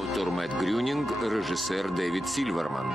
Автор Мет Грюнінг, режисер Девід Сільверман.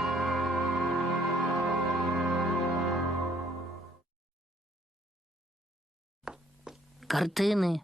Картини.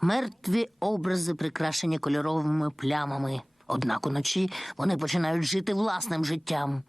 Мертві образи, прикрашені кольоровими плямами. Однак уночі вони починають жити власним життям.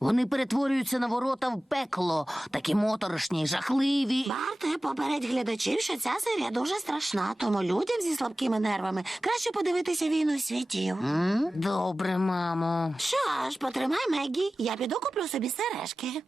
Вони перетворюються на ворота в пекло, такі моторошні, жахливі. Барте, попередь глядачів, що ця серія дуже страшна, тому людям зі слабкими нервами краще подивитися війну світів. М? Добре, мамо. Що ж, потримай Мегі, я піду куплю собі сережки.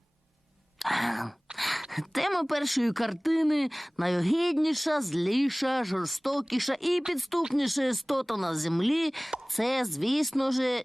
Тема першої картини найогідніша, зліша, жорстокіша і підступніша істота на землі. Це, звісно ж,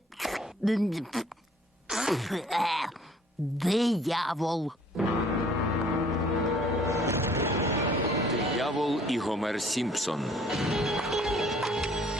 диявол. Диявол і Гомер Сімпсон.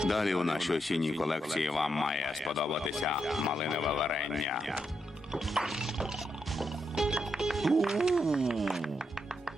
Далі у нашій осінній колекції вам має сподобатися малинове варення.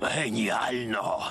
Геніально.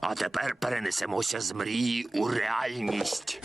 А тепер перенесемося з мрії у реальність.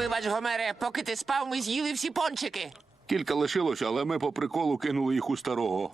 Вибач, Гомере, поки ти спав, ми з'їли всі пончики. Кілька лишилося, але ми по приколу кинули їх у старого.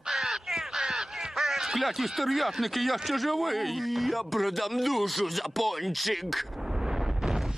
Кляті стерв'ятники, я ще живий. Я продам душу за пончик.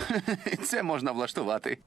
Це можна влаштувати.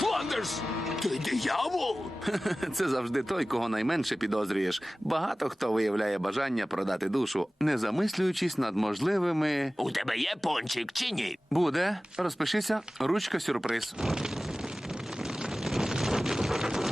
Фландерс, ти диявол? Це завжди той, кого найменше підозрюєш. Багато хто виявляє бажання продати душу, не замислюючись над можливими. У тебе є пончик чи ні? Буде, розпишися, ручка сюрприз.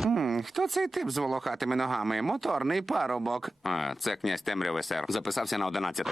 М, Хто цей тип з волохатими ногами? Моторний парубок. А, це князь темряви, сер. Записався на 11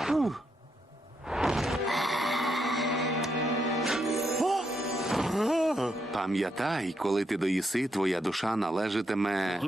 Пам'ятай, коли ти доїси, твоя душа належатиме.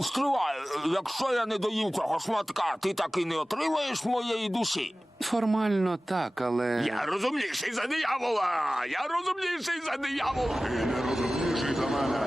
Стривай, якщо я не доїм цього шматка, ти так і не отримаєш моєї душі. Формально так, але. Я розумніший за диявола! Я розумніший за диявола! Ти не розумніший за мене.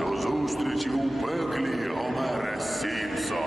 До зустрічі у пеклі, Гомере Сімпсон.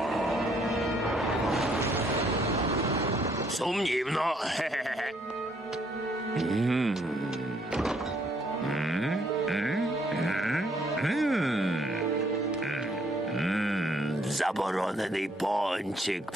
Сумнівно. Хе-хе-хе. Заборонений пончик.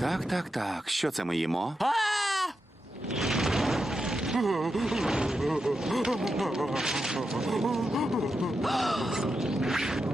Так, так, так. Що це ми їмо?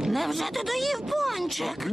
Невже ти доїв пончик?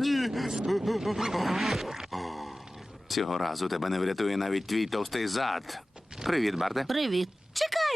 Цього разу тебе не врятує навіть твій товстий зад. Привіт, Барде. Привіт.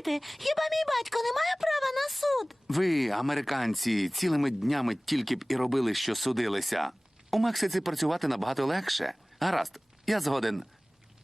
Чекайте, хіба мій батько не має права на суд? Ви, американці, цілими днями тільки б і робили, що судилися. У Мексиці працювати набагато легше. Гаразд, я згоден.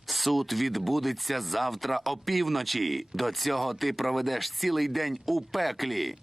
Суд відбудеться завтра опівночі. До цього ти проведеш цілий день у пеклі.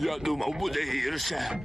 Я думав, буде гірше.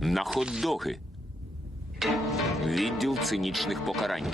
На хот-доги. Відділ цинічних покарань.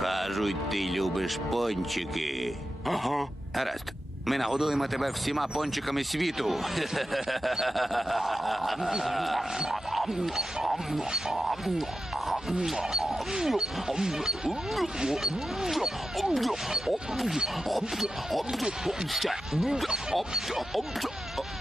Кажуть, ти любиш пончики. Ага. Гаразд. Ми нагодуємо тебе всіма пончиками світу.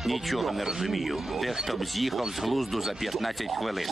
Нічого не розумію. Дехто б з'їхав з глузду за 15 хвилин.